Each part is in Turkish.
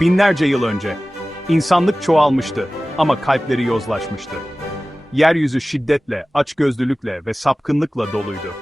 Binlerce yıl önce. insanlık çoğalmıştı ama kalpleri yozlaşmıştı. Yeryüzü şiddetle, açgözlülükle ve sapkınlıkla doluydu.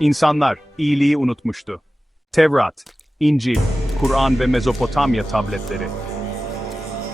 İnsanlar iyiliği unutmuştu. Tevrat, İncil, Kur'an ve Mezopotamya tabletleri.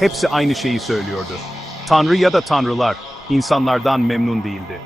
Hepsi aynı şeyi söylüyordu. Tanrı ya da tanrılar insanlardan memnun değildi.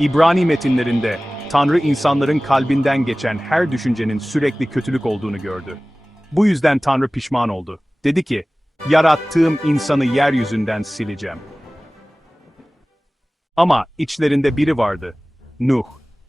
İbrani metinlerinde Tanrı insanların kalbinden geçen her düşüncenin sürekli kötülük olduğunu gördü. Bu yüzden Tanrı pişman oldu. Dedi ki, yarattığım insanı yeryüzünden sileceğim. Ama içlerinde biri vardı. Nuh.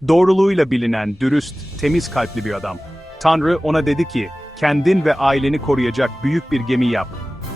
Doğruluğuyla bilinen, dürüst, temiz kalpli bir adam. Tanrı ona dedi ki, kendin ve aileni koruyacak büyük bir gemi yap.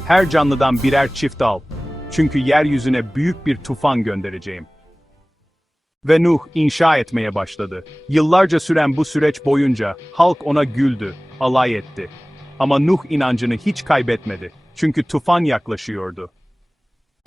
Her canlıdan birer çift al. Çünkü yeryüzüne büyük bir tufan göndereceğim. Ve Nuh inşa etmeye başladı. Yıllarca süren bu süreç boyunca halk ona güldü, alay etti. Ama Nuh inancını hiç kaybetmedi. Çünkü tufan yaklaşıyordu.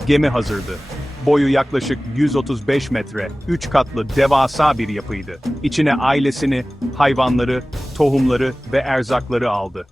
Gemi hazırdı. Boyu yaklaşık 135 metre, 3 katlı devasa bir yapıydı. İçine ailesini, hayvanları, tohumları ve erzakları aldı.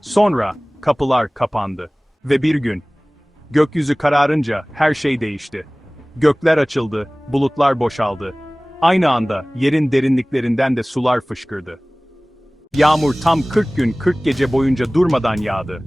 Sonra kapılar kapandı. Ve bir gün, gökyüzü kararınca her şey değişti. Gökler açıldı, bulutlar boşaldı. Aynı anda yerin derinliklerinden de sular fışkırdı. Yağmur tam 40 gün 40 gece boyunca durmadan yağdı.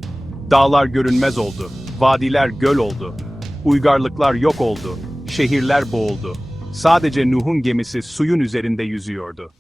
Dağlar görünmez oldu, vadiler göl oldu. Uygarlıklar yok oldu, şehirler boğuldu. Sadece Nuh'un gemisi suyun üzerinde yüzüyordu.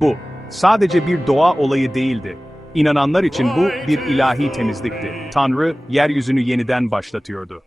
Bu, sadece bir doğa olayı değildi. İnananlar için bu bir ilahi temizlikti. Tanrı, yeryüzünü yeniden başlatıyordu.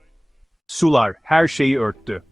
Sular her şeyi örttü.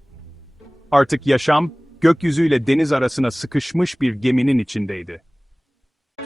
Artık yaşam, gökyüzüyle deniz arasına sıkışmış bir geminin içindeydi.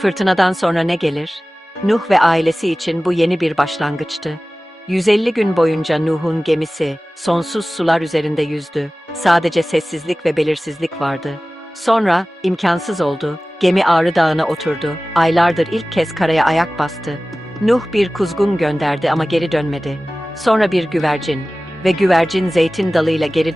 Fırtınadan sonra ne gelir? Nuh ve ailesi için bu yeni bir başlangıçtı. 150 gün boyunca Nuh'un gemisi sonsuz sular üzerinde yüzdü. Sadece sessizlik ve belirsizlik vardı. Sonra imkansız oldu. Gemi Ağrı Dağı'na oturdu. Aylardır ilk kez karaya ayak bastı. Nuh bir kuzgun gönderdi ama geri dönmedi. Sonra bir güvercin ve güvercin zeytin dalıyla geri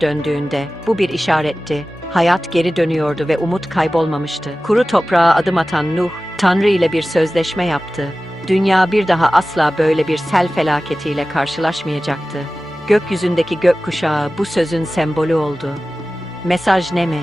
döndüğünde bu bir işaretti. Hayat geri dönüyordu ve umut kaybolmamıştı. Kuru toprağa adım atan Nuh, Tanrı ile bir sözleşme yaptı. Dünya bir daha asla böyle bir sel felaketiyle karşılaşmayacaktı. Gökyüzündeki gökkuşağı bu sözün sembolü oldu. Mesaj ne mi?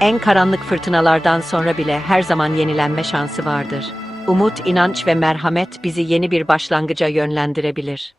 En karanlık fırtınalardan sonra bile her zaman yenilenme şansı vardır. Umut, inanç ve merhamet bizi yeni bir başlangıca yönlendirebilir.